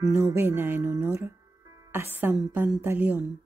Novena en honor a San Pantaleón.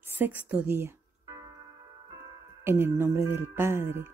Sexto día. En el nombre del Padre,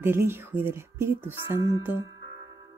del Hijo y del Espíritu Santo.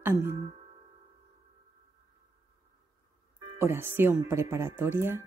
Amén. Oración preparatoria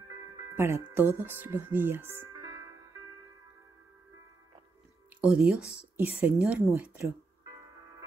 para todos los días. Oh Dios y Señor nuestro,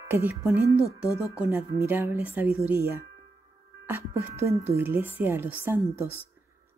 que disponiendo todo con admirable sabiduría, has puesto en tu iglesia a los santos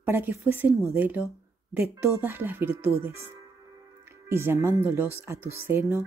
para que fuesen modelo de todas las virtudes, y llamándolos a tu seno,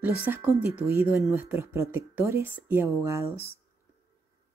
los has constituido en nuestros protectores y abogados.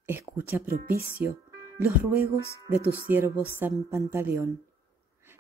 Escucha propicio los ruegos de tu siervo San Pantaleón,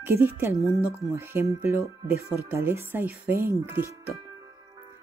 que diste al mundo como ejemplo de fortaleza y fe en Cristo,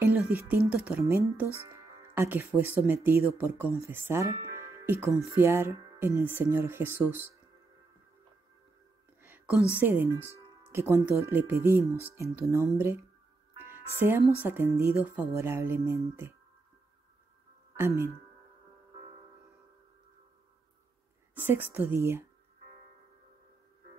en los distintos tormentos a que fue sometido por confesar y confiar en el Señor Jesús. Concédenos que cuanto le pedimos en tu nombre, seamos atendidos favorablemente. Amén. Sexto día.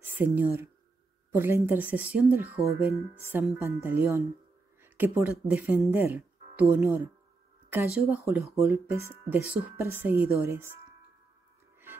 Señor, por la intercesión del joven San Pantaleón, que por defender tu honor cayó bajo los golpes de sus perseguidores.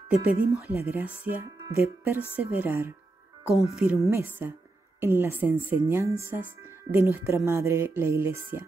Te pedimos la gracia de perseverar con firmeza en las enseñanzas de nuestra Madre la Iglesia.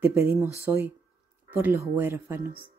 Te pedimos hoy por los huérfanos,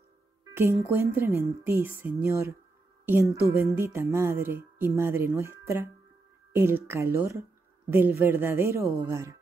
que encuentren en ti, Señor, y en tu bendita Madre y Madre nuestra, el calor del verdadero hogar.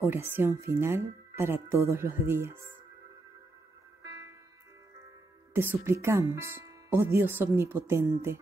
Oración final para todos los días. Te suplicamos, oh Dios omnipotente,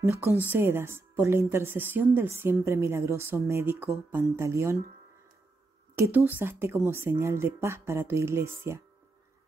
nos concedas, por la intercesión del siempre milagroso médico Pantaleón, que tú usaste como señal de paz para tu iglesia,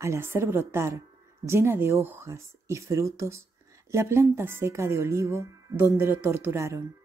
al hacer brotar, llena de hojas y frutos, la planta seca de olivo donde lo torturaron.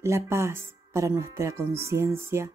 La paz para nuestra conciencia,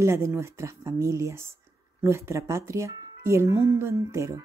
la de nuestras familias, nuestra patria y el mundo entero,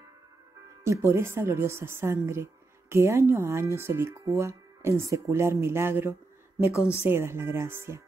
y por esa gloriosa sangre que año a año se licúa en secular milagro, me concedas la gracia.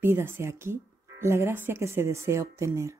Pídase aquí la gracia que se desea obtener.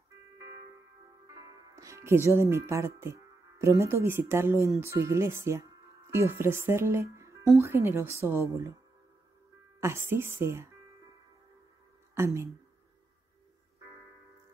Que yo de mi parte prometo visitarlo en su iglesia y ofrecerle un generoso óvulo. Así sea. Amén.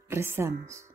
Rezamos.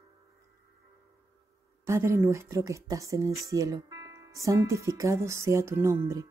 Padre nuestro que estás en el cielo, santificado sea tu nombre,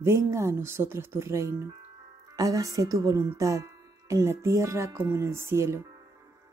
venga a nosotros tu reino, hágase tu voluntad en la tierra como en el cielo.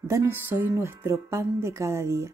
Danos hoy nuestro pan de cada día.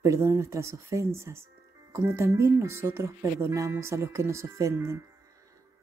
Perdona nuestras ofensas, como también nosotros perdonamos a los que nos ofenden.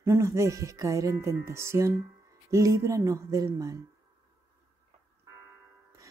No nos dejes caer en tentación, líbranos del mal.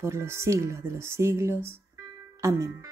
por los siglos de los siglos. Amén.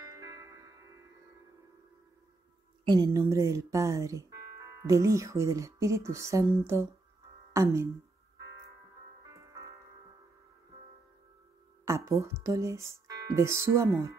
En el nombre del Padre, del Hijo y del Espíritu Santo. Amén. Apóstoles de su amor.